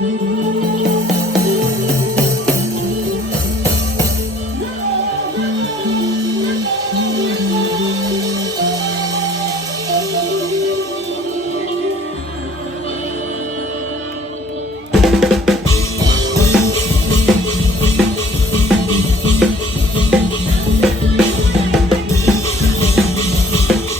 แ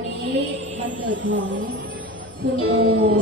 วันนี้วันเกิดของคุณโอ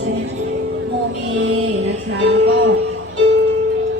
ใช่ไหมโมเมนะคะ ก็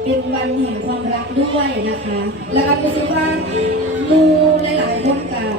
เป็นวันแห่งความรักด้วยนะคะ แล้วก็รู้สึกว่าดูหลายๆคนกับ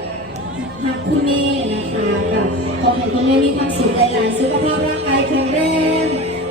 หักคุณเมนะคะกับขอให้คุณเมมีความสุขหลายๆสุขภาพร่างกายแข็งแรง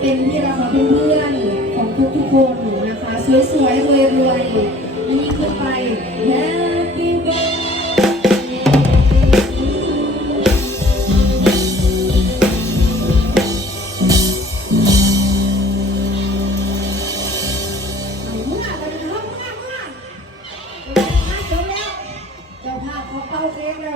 เป็นที่รักของเพื่อนๆของทุกๆคนนะคะ สวยๆรวยๆยิ่งขึ้นไป Happy birthday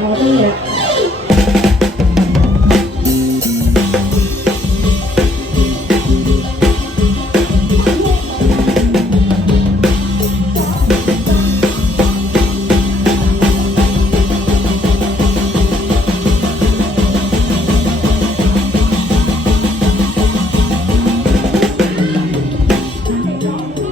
แต่เ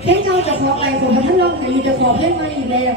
เพลงเจ้าจะขอไปผมท่านร้องแต่อยู่จะขอเพลงใหม่อีกแล้ว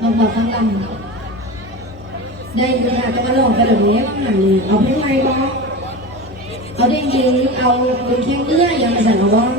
ลองขอฟังลำได้ดูค่ะจะมาลองกันแบบนี้บ้างหันเอาเพลงใหม่บ้างเอาเด้งยิงเอาเป็นเพลงเอื้อยังมาสั่นเอาบ้าง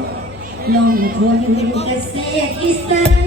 ลองคนอยู่เกษตรอีสาน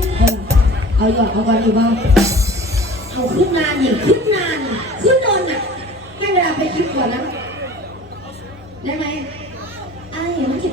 เอาหยอดเอาก่อนอยู่บ้างเอาขึ้นนานอีกขึ้นนานขึ้นนอนอะให้เวลาไปคิดก่อนนะได้ไหม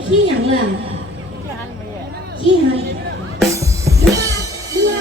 ขี้อย่างเลยขี้หันเรือเรือ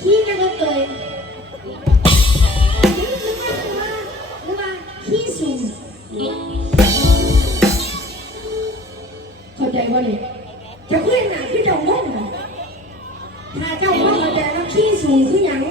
ขี้นั่นก็เกยหรือว่าหรือว่าขี้สุ่มเข้าใจว่าเนี่ยจะเพื่อนหน่ะที่เจ้างงน่ะถ้าเจ้าพ่อเข้าใจว่าขี้สุ่มคือหยัง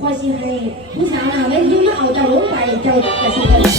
คอยสิให้ผู้สาวหน่ะไว้ยืมมาเอาเจ้าลงไปเจ้าจะสิ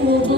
เจ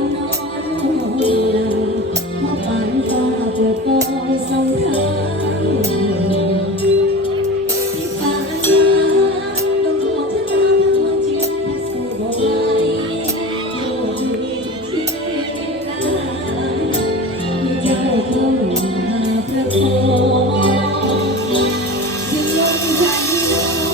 ้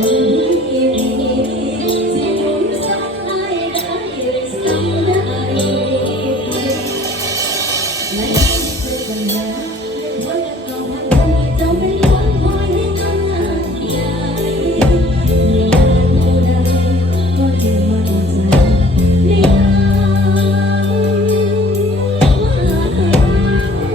แต่